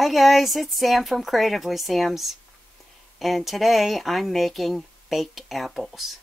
Hi guys, it's Sam from Creatively Sam's and today I'm making baked apples.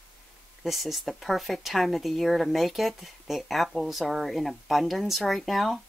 This is the perfect time of the year to make it. The apples are in abundance right now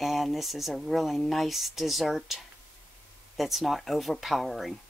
and this is a really nice dessert that's not overpowering.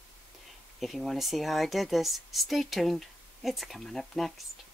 If you want to see how I did this, stay tuned. It's coming up next.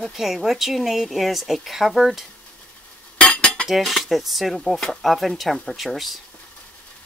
Okay, what you need is a covered dish that's suitable for oven temperatures.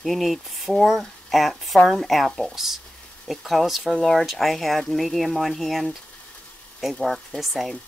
You need four firm apples. It calls for large. I had medium on hand. They work the same.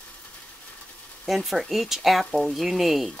Then for each apple you need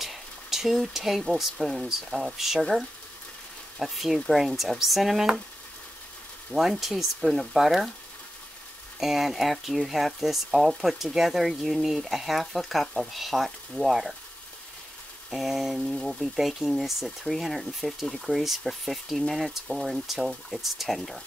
two tablespoons of sugar, a few grains of cinnamon, one teaspoon of butter, and after you have this all put together you need a half a cup of hot water and you will be baking this at 350 degrees for 50 minutes or until it's tender.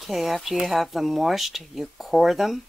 Okay, after you have them washed, you core them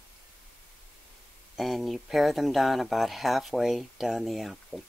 and you pare them down about halfway down the apple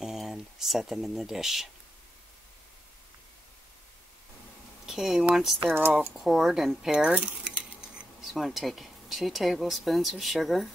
and set them in the dish. Okay, once they're all cored and pared, just want to take two tablespoons of sugar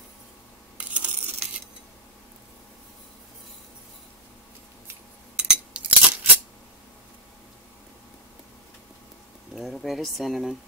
a little bit of cinnamon.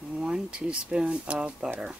One teaspoon of butter.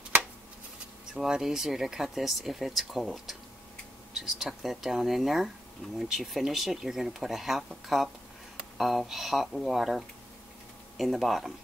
It's a lot easier to cut this if it's cold. Just tuck that down in there. And once you finish it, you're going to put a half a cup of hot water in the bottom.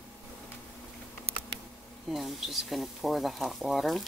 Yeah, I'm just going to pour the hot water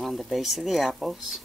on the base of the apples.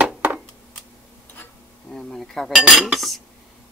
And I'm going to cover these.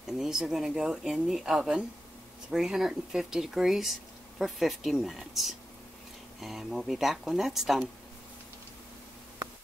And these are going to go in the oven, 350 degrees for 50 minutes. And we'll be back when that's done.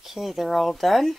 Okay, they're all done.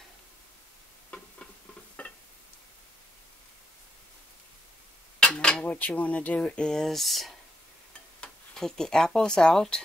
Now what you want to do is take the apples out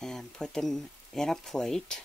and put them in a plate.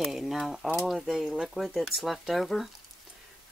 Okay, now all of the liquid that's left over,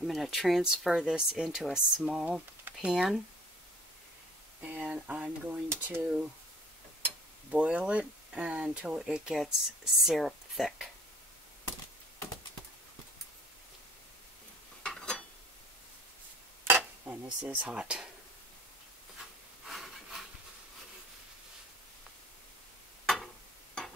I'm going to transfer this into a small pan and I'm going to boil it until it gets syrup thick. And this is hot.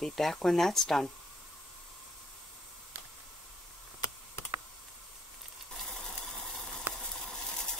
We'll be back when that's done.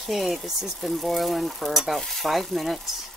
Okay, this has been boiling for about five minutes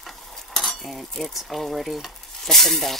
and it's already thickened up.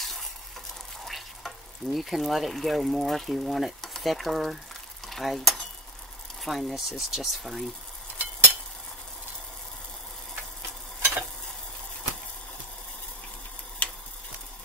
And you can let it go more if you want it thicker. I find this is just fine.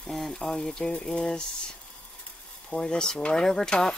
And all you do is pour this right over top.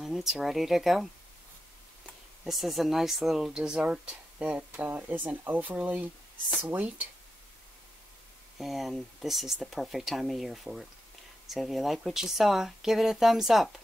And it's ready to go. This is a nice little dessert that uh, not overly sweet. And this is the perfect time of year for it so if you like what you saw, give it a thumbs up.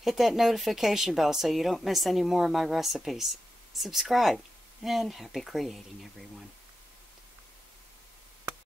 Hit that notification bell so you don't miss any more of my recipes. Subscribe, and happy creating, everyone.